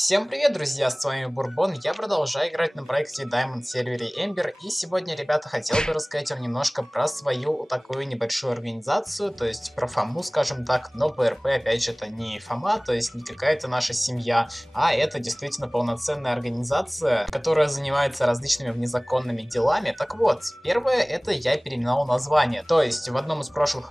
Всем привет, друзья, с вами Бурбон, я продолжаю играть на проекте Diamond сервере Ember, и сегодня, ребята, хотел бы рассказать вам немножко про свою такую небольшую организацию, то есть про Фому, скажем так, но ПРП, опять же, это не Фома, то есть не какая-то наша семья, а это действительно полноценная организация, которая занимается различными незаконными делами. Так вот, первое, это я переименовал название, то есть в одном из прошлых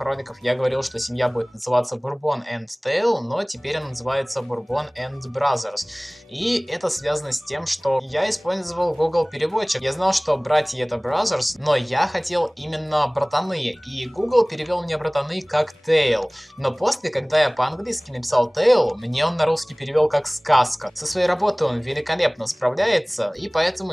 роликов я говорил, что семья будет называться Bourbon and Tail, но теперь она называется Bourbon and Brothers. И это связано с тем, что я использовал Google переводчик. Я знал, что братья это brothers, но я хотел именно братаны. И Google перевел мне братаны как tail. Но после, когда я по-английски написал tail, мне он на русский перевел как сказка. Со своей работой он великолепно справляется, и поэтому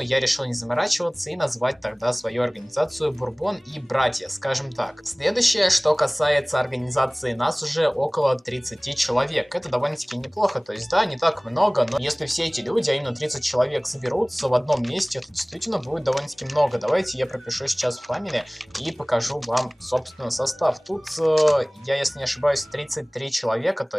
я решил не заморачиваться и назвать тогда свою организацию Бурбон и братья, скажем так. Следующее, что касается организации, нас уже около 30 человек. Это довольно-таки неплохо, то есть да, не так много, но если все эти люди, а именно 30 человек, соберутся в одном месте, это действительно будет довольно-таки много. Давайте я пропишу сейчас в фамиле и покажу вам, собственно, состав. Тут, э, я, если не ошибаюсь, 33 человека, то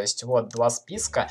есть вот два списка.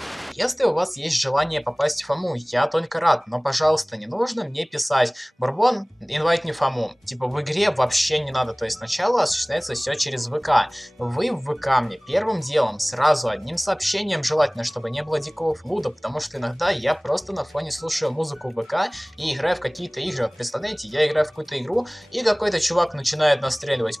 Если у вас есть желание попасть в Фому, я только рад, но, пожалуйста, не нужно мне писать «Бурбон, инвайт не Фому». Типа в игре вообще не надо, то есть сначала осуществляется все через ВК. Вы в ВК мне первым делом, сразу одним сообщением, желательно, чтобы не было дикого флуда, потому что иногда я просто на фоне слушаю музыку ВК и играю в какие-то игры. представляете, я играю в какую-то игру, и какой-то чувак начинает настреливать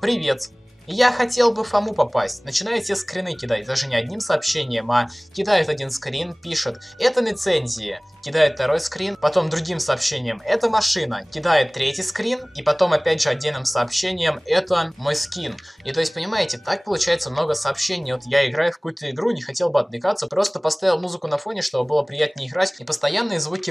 «Привет, я хотел бы Фому попасть. Начинает все скрины кидать, даже не одним сообщением, а кидает один скрин, пишет «Это лицензии», кидает второй скрин, потом другим сообщением «Это машина», кидает третий скрин, и потом опять же отдельным сообщением «Это мой скин». И то есть, понимаете, так получается много сообщений. Вот я играю в какую-то игру, не хотел бы отвлекаться, просто поставил музыку на фоне, чтобы было приятнее играть, и постоянные звуки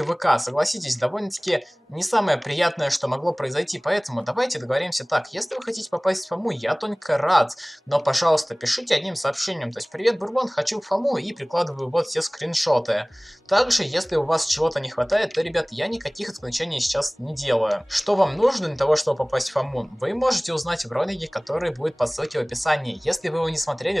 ВК. Согласитесь, довольно-таки не самое приятное, что могло произойти, поэтому давайте договоримся так. Если вы хотите попасть в Фому, я только рад. Но, пожалуйста, пишите одним сообщением. То есть, привет, Бурбон, хочу Фому и прикладываю вот все скриншоты. Также, если у вас чего-то не хватает, то, ребят, я никаких исключений сейчас не делаю. Что вам нужно для того, чтобы попасть в Фому? Вы можете узнать в ролике, который будет по ссылке в описании. Если вы его не смотрели,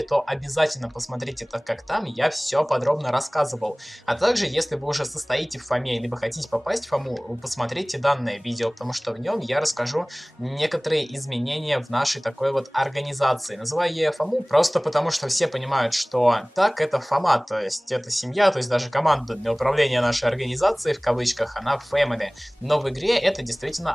то обязательно посмотрите, так как там я все подробно рассказывал. А также, если вы уже состоите в Фоме, либо хотите попасть в Фому, посмотрите данное видео, потому что в нем я расскажу некоторые изменения в нашей такой вот организации организации. Называю я Фому просто потому, что все понимают, что так это Фома, то есть это семья, то есть даже команда для управления нашей организацией, в кавычках, она family. Но в игре это действительно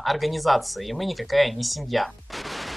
организация, и мы никакая не семья.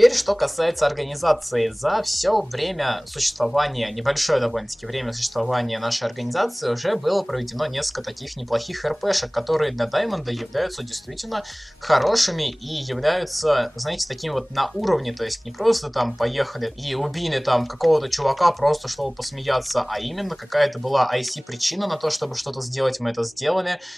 Теперь, что касается организации. За все время существования, небольшое довольно-таки время существования нашей организации, уже было проведено несколько таких неплохих РПшек, которые для Даймонда являются действительно хорошими и являются, знаете, таким вот на уровне, то есть не просто там поехали и убили там какого-то чувака просто чтобы посмеяться, а именно какая-то была IC-причина на то, чтобы что-то сделать, мы это сделали,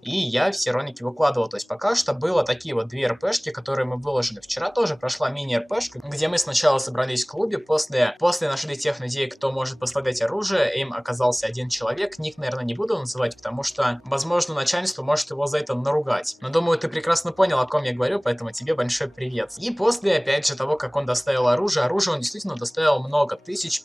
и я все ролики выкладывал. То есть пока что было такие вот две РПшки, которые мы выложили. Вчера тоже прошла мини-РП, РПшка, где мы сначала собрались в клубе, после, после нашли тех людей, кто может поставлять оружие, им оказался один человек, ник, наверное, не буду называть, потому что, возможно, начальство может его за это наругать. Но думаю, ты прекрасно понял, о ком я говорю, поэтому тебе большой привет. И после, опять же, того, как он доставил оружие, оружие он действительно доставил много, тысяч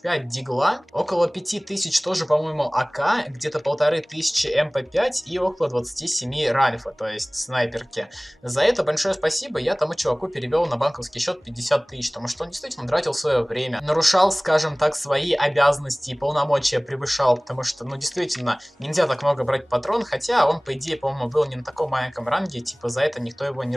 пять дигла, около пяти тысяч тоже, по-моему, АК, где-то полторы тысячи МП5 и около 27 rifle а, то есть снайперки. За это большое спасибо, я тому чуваку перевел на банковский счет 50 50 тысяч, потому что он действительно тратил свое время, нарушал, скажем так, свои обязанности и полномочия превышал, потому что, ну, действительно, нельзя так много брать патрон, хотя он, по идее, по-моему, был не на таком маленьком ранге, типа, за это никто его не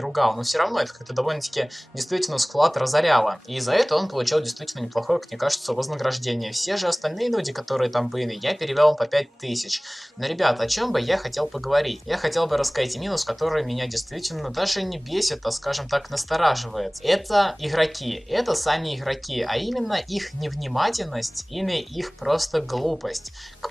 ругал, но все равно это как-то довольно-таки действительно склад разоряло, и за это он получил действительно неплохое, как мне кажется, вознаграждение. Все же остальные люди, которые там были, я перевел по 5000. Но, ребят, о чем бы я хотел поговорить? Я хотел бы рассказать минус, который меня действительно даже не бесит, а, скажем так, настораживает. Это игроки игроки, это сами игроки, а именно их невнимательность или их просто глупость. К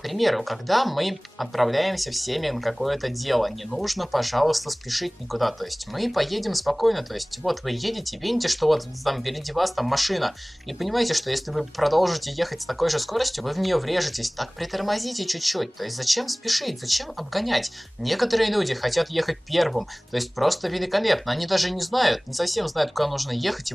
примеру, когда мы отправляемся всеми на какое-то дело, не нужно, пожалуйста, спешить никуда, то есть мы поедем спокойно, то есть вот вы едете, видите, что вот там впереди вас там машина, и понимаете, что если вы продолжите ехать с такой же скоростью, вы в нее врежетесь, так притормозите чуть-чуть, то есть зачем спешить, зачем обгонять? Некоторые люди хотят ехать первым, то есть просто великолепно, они даже не знают, не совсем знают, куда нужно ехать и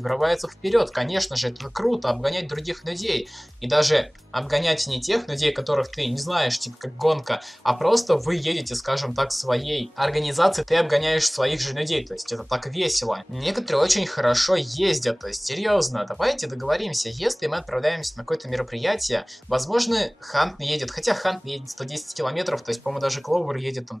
врываются продвигаться вперед. Конечно же, это круто, обгонять других людей. И даже обгонять не тех людей, которых ты не знаешь, типа как гонка, а просто вы едете, скажем так, своей организации, ты обгоняешь своих же людей. То есть это так весело. Некоторые очень хорошо ездят, то есть серьезно, давайте договоримся, если мы отправляемся на какое-то мероприятие, возможно, Хант едет, хотя Хант едет 110 километров, то есть, по-моему, даже Кловер едет там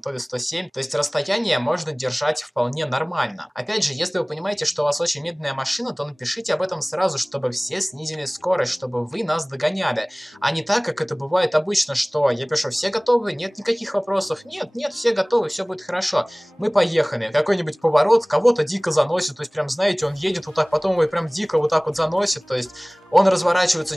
то ли 107, то есть расстояние можно держать вполне нормально. Опять же, если вы понимаете, что у вас очень медленная машина, то напишите об этом сразу, чтобы все снизили скорость, чтобы вы нас догоняли, а не так, как это бывает обычно, что я пишу, все готовы, нет никаких вопросов, нет, нет, все готовы, все будет хорошо, мы поехали, какой-нибудь поворот, кого-то дико заносит, то есть прям, знаете, он едет вот так, потом его прям дико вот так вот заносит, то есть он разворачивается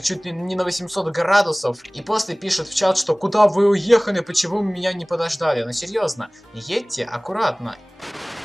чуть ли не на 800 градусов, и после пишет в чат, что куда вы уехали, почему меня не подождали, ну серьезно, едьте аккуратно.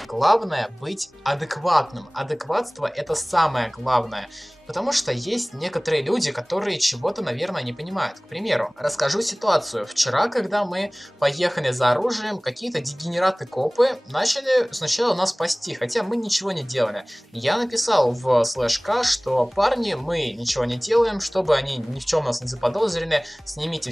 Главное быть адекватным. Адекватство это самое главное. Потому что есть некоторые люди, которые чего-то, наверное, не понимают. К примеру, расскажу ситуацию. Вчера, когда мы поехали за оружием, какие-то дегенераты-копы начали сначала нас спасти, хотя мы ничего не делали. Я написал в слэшка, что парни, мы ничего не делаем, чтобы они ни в чем нас не заподозрили, снимите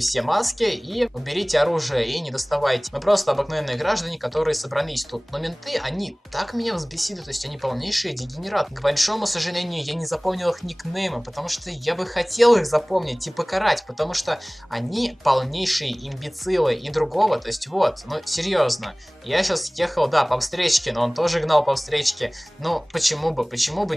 все маски и уберите оружие и не доставайте. Мы просто обыкновенные граждане, которые собрались тут. Но менты, они так меня взбесили, то есть они полнейшие дегенераты. К большому сожалению, я не запомнил их никнеймы, потому что я бы хотел их запомнить и покарать, потому что они полнейшие имбецилы и другого, то есть вот, ну серьезно, я сейчас ехал, да, по встречке, но он тоже гнал по встречке, ну почему бы, почему бы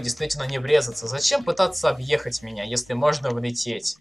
действительно не врезаться, зачем пытаться объехать меня, если можно влететь?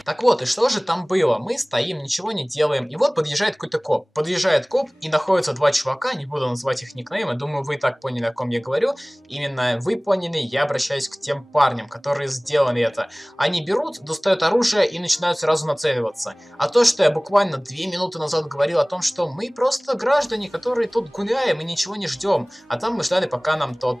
Так вот, и что же там было? Мы стоим, ничего не делаем, и вот подъезжает какой-то коп. Подъезжает коп, и находятся два чувака, не буду называть их никнеймы, думаю, вы и так поняли, о ком я говорю. Именно вы поняли, я обращаюсь к тем парням, которые сделали это. Они берут, достают оружие и начинают сразу нацеливаться. А то, что я буквально две минуты назад говорил о том, что мы просто граждане, которые тут гуляем и ничего не ждем. А там мы ждали, пока нам тот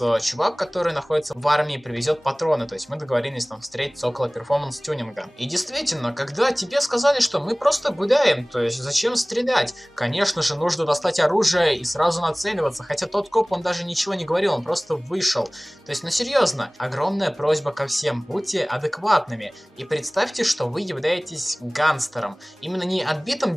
э, чувак, который находится в армии, привезет патроны. То есть мы договорились там встретиться около перформанс-тюнинга. И действительно, когда тебе сказали, что мы просто гуляем, то есть зачем стрелять? Конечно же, нужно достать оружие и сразу нацеливаться, хотя тот коп, он даже ничего не говорил, он просто вышел. То есть, ну серьезно, огромная просьба ко всем, будьте адекватными и представьте, что вы являетесь гангстером. Именно не отбитым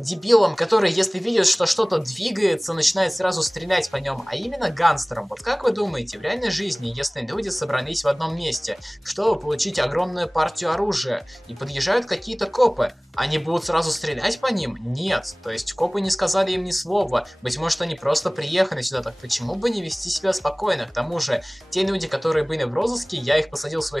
дебилом, который, если видит, что что-то двигается, начинает сразу стрелять по нем, а именно гангстером. Вот как вы думаете, в реальной жизни, если люди собрались в одном месте, чтобы получить огромную партию оружия и подъезжают какие какие-то копы. Они будут сразу стрелять по ним? Нет. То есть копы не сказали им ни слова. Быть может они просто приехали сюда, так почему бы не вести себя спокойно? К тому же, те люди, которые были в розыске, я их посадил в свои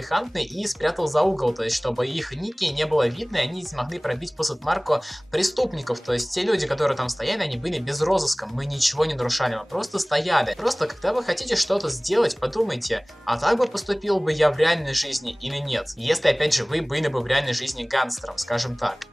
ханты и спрятал за угол, то есть чтобы их ники не было видно, и они смогли пробить по сетмарку преступников. То есть те люди, которые там стояли, они были без розыска. Мы ничего не нарушали, мы просто стояли. Просто когда вы хотите что-то сделать, подумайте, а так бы поступил бы я в реальной жизни или нет? Если опять же вы были бы в реальной жизни гангстером, скажем так.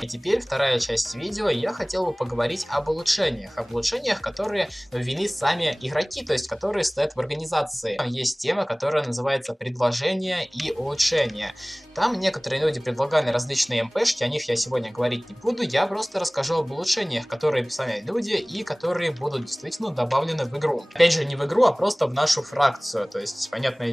И теперь вторая часть видео, я хотел бы поговорить об улучшениях. Об улучшениях, которые ввели сами игроки, то есть которые стоят в организации. Там есть тема, которая называется предложение и улучшение. Там некоторые люди предлагали различные МПшки, о них я сегодня говорить не буду, я просто расскажу об улучшениях, которые писали люди и которые будут действительно добавлены в игру. Опять же, не в игру, а просто в нашу фракцию. То есть, понятное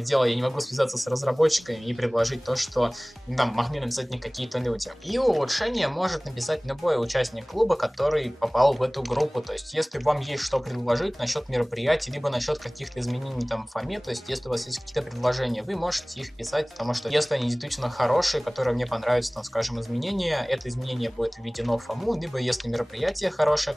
дело, я не могу связаться с разработчиками и предложить то, что там могли написать не какие-то люди. И улучшение может написать любой участник клуба, который попал в эту группу. То есть, если вам есть что предложить насчет мероприятий, либо насчет каких-то изменений там фоме, то есть, если у вас есть какие-то предложения, вы можете их писать, потому что если они действительно хорошие, которые мне понравятся, там, скажем, изменения, это изменение будет введено в фому, либо если мероприятие хорошее,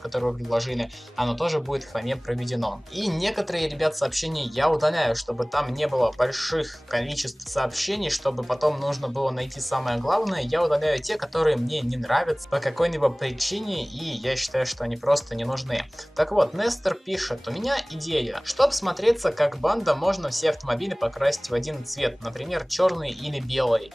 которое вы предложили, оно тоже будет в фоме проведено. И некоторые, ребят, сообщения я удаляю, чтобы там не было больших количеств сообщений, чтобы потом нужно было найти самое главное. Я удаляю те, которые мне не нравятся по какой-либо причине, и я считаю, что они просто не нужны. Так вот, Нестер пишет, у меня идея. Чтобы смотреться как банда, можно все автомобили покрасить в один цвет, например, черный или белый.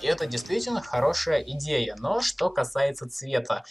И это действительно хорошая идея, но что касается цвета.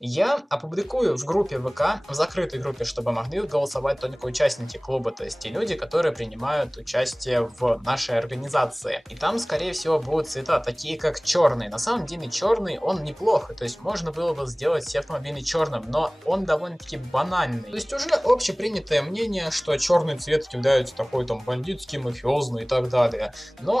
Я опубликую в группе ВК, в закрытой группе, чтобы могли голосовать только участники клуба, то есть те люди, которые принимают участие в нашей организации. И там, скорее всего, будут цвета такие, как черный. На самом деле, черный, он неплохо, то есть можно было бы сделать все автомобили черным, но он довольно-таки банальный. То есть уже общепринятое мнение, что черный цвет является такой там бандитский, мафиозный и так далее. Но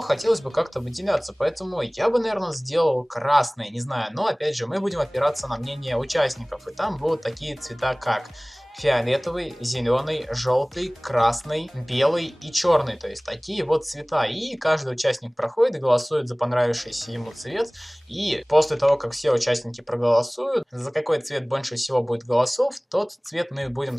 хотелось бы как-то выделяться, поэтому я бы, наверное, сделал красный, не знаю. Но, опять же, мы будем опираться на мнение участников. И там будут такие цвета, как фиолетовый, зеленый, желтый, красный, белый и черный. То есть такие вот цвета. И каждый участник проходит голосует за понравившийся ему цвет. И после того, как все участники проголосуют, за какой цвет больше всего будет голосов, тот цвет мы будем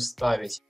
ставить.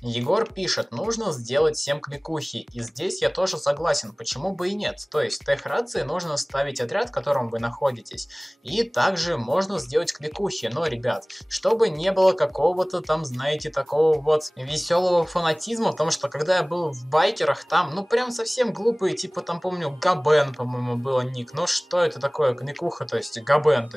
Егор пишет, нужно сделать 7 кликухи, и здесь я тоже согласен, почему бы и нет. То есть в техрации нужно ставить отряд, в котором вы находитесь, и также можно сделать кликухи. Но, ребят, чтобы не было какого-то там, знаете, такого вот веселого фанатизма, потому что когда я был в байкерах, там, ну прям совсем глупые, типа там помню, Габен, по-моему, было ник. Ну что это такое, кликуха, то есть Габен, то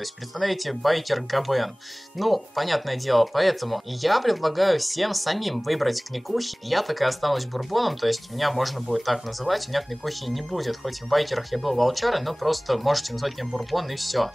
есть представляете, байкер Габен. Ну, понятное дело, поэтому я предлагаю всем самим выбрать выбрать кникухи, я так и останусь бурбоном, то есть меня можно будет так называть, у меня кникухи не будет, хоть в байкерах я был волчарой, но просто можете назвать меня бурбон и все.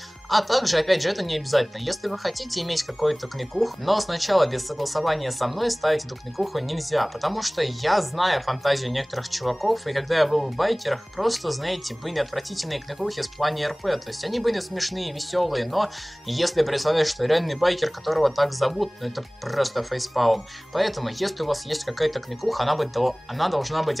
А также, опять же, это не обязательно. Если вы хотите иметь какой-то кникух, но сначала без согласования со мной ставить эту кникуху нельзя, потому что я знаю фантазию некоторых чуваков, и когда я был в байкерах, просто, знаете, были отвратительные кникухи с плане РП, то есть они были смешные, веселые, но если представляешь, что реальный байкер, которого так зовут, ну это просто facepalm. Поэтому, если у вас есть какая-то кликуха, она, быть, она должна быть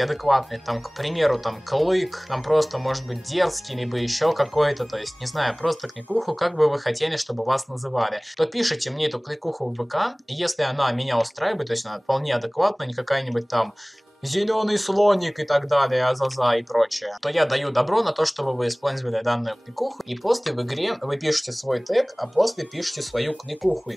адекватной, там, к примеру, там, клык, там просто может быть дерзкий, либо еще какой-то, то есть, не знаю, просто кликуха кликуху, как бы вы хотели, чтобы вас называли, то пишите мне эту кликуху в ВК, если она меня устраивает, то есть она вполне адекватна, не какая-нибудь там зеленый слоник и так далее, азаза и прочее, то я даю добро на то, чтобы вы использовали данную кликуху, и после в игре вы пишете свой тег, а после пишете свою кликуху, и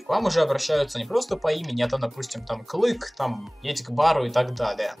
к вам уже обращаются не просто по имени, а то, допустим, там клык, там едь к бару и так далее.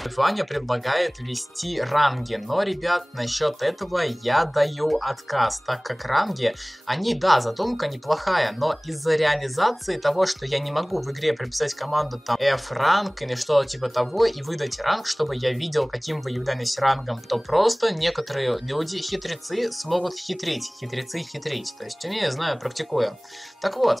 Ваня предлагает ввести ранги, но, ребят, насчет этого я даю отказ, так как ранги, они, да, задумка неплохая, но из-за реализации того, что я не могу в игре приписать команду там F-ранг или что-то типа того и выдать ранг, чтобы я видел, каким вы являлись рангом, то просто некоторые люди, хитрецы, смогут хитрить, хитрецы хитрить, то есть умею, знаю, практикую. Так вот, к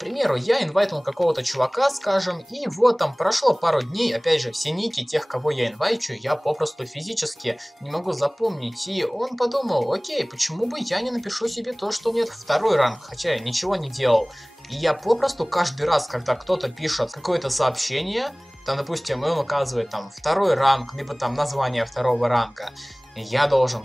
примеру, я инвайтнул какого-то чувака, скажем, и вот там прошло пару дней, опять же, все ники тех, кого я инвайтил, Райчу я попросту физически не могу запомнить. И он подумал, окей, почему бы я не напишу себе то, что у меня второй ранг, хотя я ничего не делал. И я попросту каждый раз, когда кто-то пишет какое-то сообщение, там, допустим, он указывает там второй ранг, либо там название второго ранга, я должен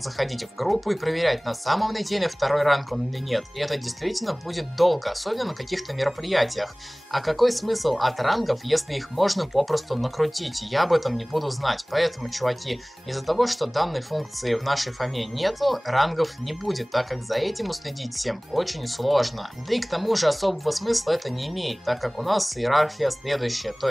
заходить в группу и проверять, на самом деле второй ранг он или нет. И это действительно будет долго, особенно на каких-то мероприятиях. А какой смысл от рангов, если их можно попросту накрутить? Я об этом не буду знать. Поэтому, чуваки, из-за того, что данной функции в нашей фоме нету, рангов не будет, так как за этим уследить всем очень сложно. Да и к тому же особого смысла это не имеет, так как у нас иерархия следующая. То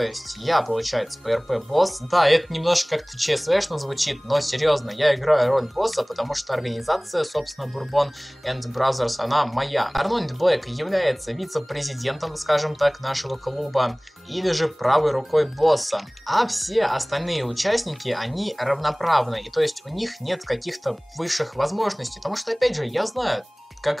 есть я, получается, ПРП босс. Да, это немножко как-то ЧСВшно звучит, но серьезно, я играю роль босса, потому что организация, собственно, Bourbon and Brothers, она моя. Арнольд Блэк является вице-президентом, скажем так, нашего клуба, или же правой рукой босса. А все остальные участники, они равноправны, и то есть у них нет каких-то высших возможностей, потому что, опять же, я знаю, как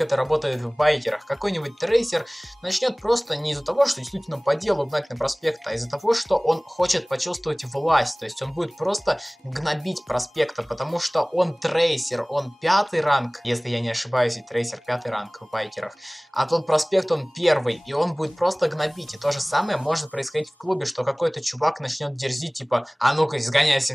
это работает в байкерах. Какой-нибудь трейсер начнет просто не из-за того, что действительно по делу гнать на проспект, а из-за того, что он хочет почувствовать власть. То есть он будет просто гнобить проспекта, потому что он трейсер, он пятый ранг, если я не ошибаюсь, и трейсер пятый ранг в байкерах. А тот проспект он первый, и он будет просто гнобить. И то же самое может происходить в клубе, что какой-то чувак начнет дерзить, типа, а ну-ка, сгоняйся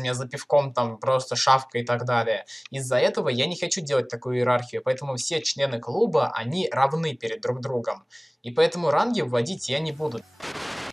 меня за пивком, там, просто шавка и так далее. Из-за этого я не хочу делать такую иерархию, поэтому все члены члены клуба, они равны перед друг другом. И поэтому ранги вводить я не буду.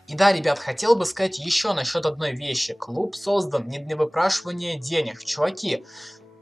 И да, ребят, хотел бы сказать еще насчет одной вещи. Клуб создан не для выпрашивания денег. Чуваки,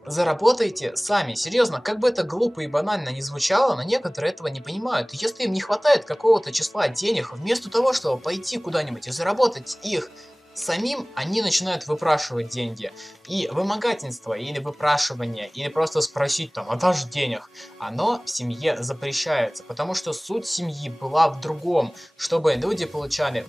заработайте сами. Серьезно, как бы это глупо и банально не звучало, но некоторые этого не понимают. Если им не хватает какого-то числа денег, вместо того, чтобы пойти куда-нибудь и заработать их, самим они начинают выпрашивать деньги. И вымогательство, или выпрашивание, или просто спросить там, отдашь денег, оно в семье запрещается. Потому что суть семьи была в другом, чтобы люди получали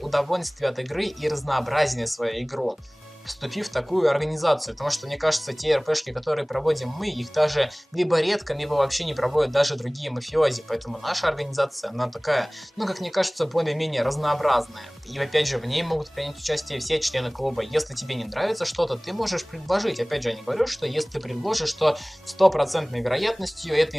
удовольствие от игры и разнообразие свою игру вступив в такую организацию. Потому что, мне кажется, те РПшки, которые проводим мы, их даже либо редко, либо вообще не проводят даже другие мафиози. Поэтому наша организация, она такая, ну, как мне кажется, более-менее разнообразная. И, опять же, в ней могут принять участие все члены клуба. Если тебе не нравится что-то, ты можешь предложить. Опять же, я не говорю, что если ты предложишь, что стопроцентной вероятностью это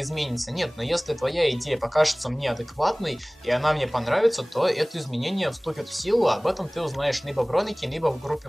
изменится. Нет, но если твоя идея покажется мне адекватной, и она мне понравится, то это изменение вступит в силу, об этом ты узнаешь либо в ролике, либо в группе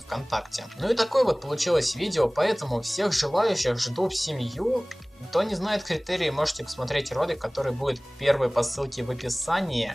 Ну и такое вот получилось видео, поэтому всех желающих жду в семью. Кто не знает критерии, можете посмотреть ролик, который будет первый по ссылке в описании.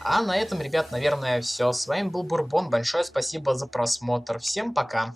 А на этом, ребят, наверное, все. С вами был Бурбон. Большое спасибо за просмотр. Всем пока.